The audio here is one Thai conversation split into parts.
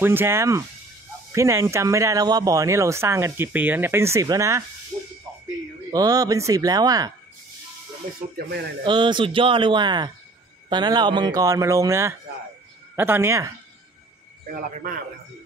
คุณแชมป์พี่แนนจำไม่ได้แล้วว่าบ่อนี้เราสร้างกันกี่ปีแล้วเนี่ยเป็นสิบแล้วนะพูดสิบสองปีแล้วพี่เออเป็นสิบแล้วอะ ยังไม่สุดยังไม่อะไรเลยเออสุดยอดเลยว่ะตอนนั้นเราเอามังกรมาลงนะ ใช่แล้วตอนเนี้ยเป็นอะไรไปมากเลยครับพี่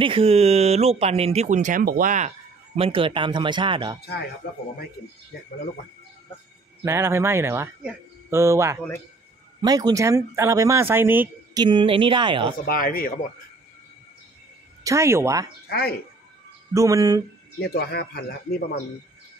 นี่คือลูกปลานินที่คุณแชมป์บอกว่ามันเกิดตามธรรมชาติเหรอใช่ครับแล้วผมเอาไม่กินเนี่ยมาแล้วลูกมาไหนอาราไพมาอยู่ไหนวะเนี่ยเออว่ะตัวเล็กไม่คุณแชมป์อาราไพม่าไซส์นี้กินไอ้นี่ได้เหรอสบายพี่เขาหมด ใช่เหรอวะ ใช่ ดูมันเนี่ยตัวห้าพันแล้วนี่ประมาณ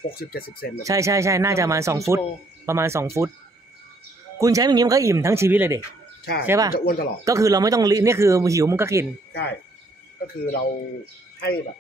หกสิบเจ็ดสิบเซ็นนะใช่ใช่ใช่น่าจะประมาณสองฟุต ประมาณสองฟุต คุณใช้อย่างนี้มันก็อิ่มทั้งชีวิตเลยเด็ก ใช่ใช่ปะมันจะอ้วนตลอด ก็คือเราไม่ต้องลินี่คือหิวมันก็กิน ใช่ ก็คือเราให้แบบ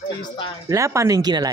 ให้อาหารแล้วปลานินกินอะไร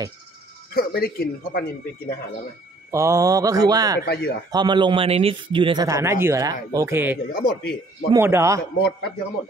ไม่ได้กินเพราะปลานินไปกินอาหารแล้วไงอ๋อ ก็คือว่าเป็นปลาเหยื่อพอมาลงมาในนี้อยู่ในสถานะเหยื่อแล้วใช่โอเคเหยื่อก็หมดพี่ หมดเหรอ หมดแป๊บเดียวก็หมด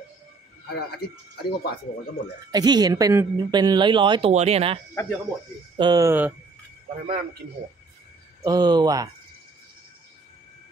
อาอาทิตย์อาทิตย์กว่าๆสิบกว่าวันก็หมดเลยไอ้ที่เห็นเป็นเป็นร้อยร้อยๆตัวเนี่ยนะแป๊บเดียวก็หมดพี่เออปลาไพม่ามันกินหัวเออว่ะ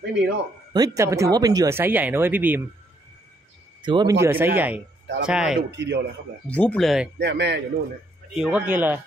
ไม่มีเนาะเฮ้ยแต่ถือว่าเป็นเหยื่อไซส์ใหญ่นะเว้ยพี่บีม ถือว่าเป็นเหยื่อไซส์ใหญ่แต่เราใช่ดูดทีเดียวเลยครับเลยวุบเลยเนี่ยแม่อยู่นู่นเนี่ยหิวก็กินเลย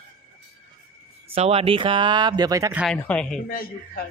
สวัสดีครับ เดี๋ยวไปทักทายหน่อยแม่อยู่ทาง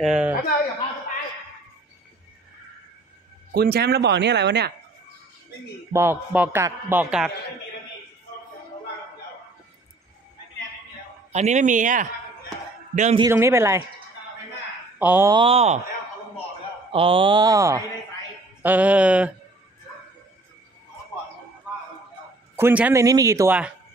เออแป๊บเดียวอย่าพาเขาไปคุณแชมป์แล้วบอกนี่อะไรวะเนี่ยไม่มี บอกบอกกักบอกกัก อันนี้ไม่มีฮะเดิมทีตรงนี้เป็นอะไร อ๋อ อ๋อ เออ คุณแชมป์ในนี้มีกี่ตัว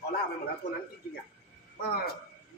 พอลากไปหมดแล้วตัวนั้นจริงๆอะเมื่อ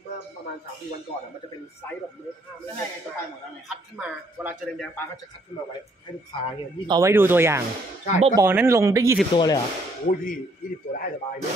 เมื่อประมาณสามสี่วันก่อนอะมันจะเป็นไซส์แบบเนื้อข้าวเนื้อไงก็ไปหมดแล้วไงคัดขึ้นมาเวลาเจอแดงๆปลาก็จะคัดขึ้นมาไว้ให้ลูกค้าเนี่ยยี่สิบเอาไว้ดูตัวอย่างใช่บ่บ่อนั้นลงได้ยี่สิบตัวเลยเหรอโอ้ยพี่ยี่สิบตัวได้สบายเนี่ย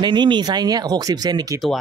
ในนี้มีไซส์เนี้ยหกสิบเซนอีกกี่ตัว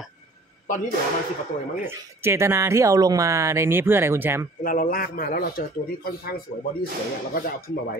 ตอนนี้เหลือประมาณสิบกว่าตัวเองมั้งเนี่ยเจตนาที่เอาลงมาในนี้เพื่ออะไรคุณแชมป์เวลาเราลากมาแล้วเราเจอตัวที่ค่อนข้างสวย body สวยเนี่ยเราก็จะเอาขึ้นมาไว้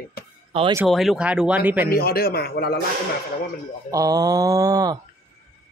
เอาไว้โชว์ให้ลูกค้าดูว่านี่เป็นมันมีออเดอร์มาเวลาเราลากขึ้นมาแสดงว่ามันมีออเดอร์อ๋อ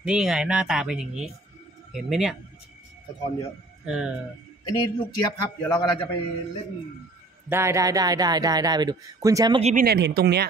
นี่ไงหน้าตาเป็นอย่างนี้ เห็นไหมเนี่ย สะท้อนเยอะ เออ อันนี้ลูกเจี๊ยบครับ เดี๋ยวเรากำลังจะไปเล่น ได้ได้ได้ได้ได้ได้ไปดู คุณแชมป์เมื่อกี้พี่แนนเห็นตรงเนี้ย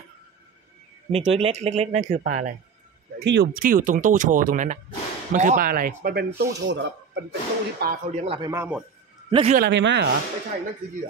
มีตัวเล็กเล็กๆนั่นคือปลาอะไร ที่อยู่ที่อยู่ตรงตู้โชว์ตรงนั้นอะ มันคือปลาอะไร มันเป็นตู้โชว์สำหรับเป็นเป็นตู้ที่ปลาเขาเลี้ยงลาเพมาหมด นั่นคืออะไรเพมาเหรอ ไม่ใช่ นั่นคือเหยื่อ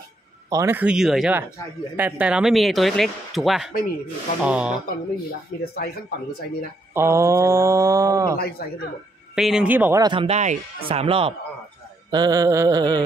อ๋อนั่นคือเหยื่อใช่ป่ะใช่เหยื่อให้มันแต่กินแต่เราไม่มีไอ้ตัวเล็กๆ ถูกป่ะ ไม่มีพี่ตอนอ๋นี้อ ณตอนนี้ไม่มีละมีแต่ไซส์ขั้นต่ำคือไซส์นี้ละอ๋อ มันไล่ไซส์ขึ้นไปหมดปีหนึ่งที่บอกว่าเราทำได้สามรอบ อ่าใช่ เออเออเออเออเออ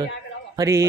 พอดี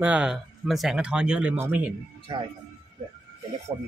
เออมันแสงกระท้อนเยอะเลยมองไม่เห็น ใช่ครับเนี่ยเห็นแต่คน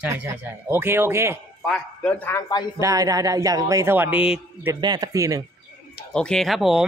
ใช่ใช่ใช่โอเคโอเค ไปเดินทางไป ได้ได้ได้อยากไปสวัสดีเด็ดแม่สักทีหนึ่งโอเคครับผม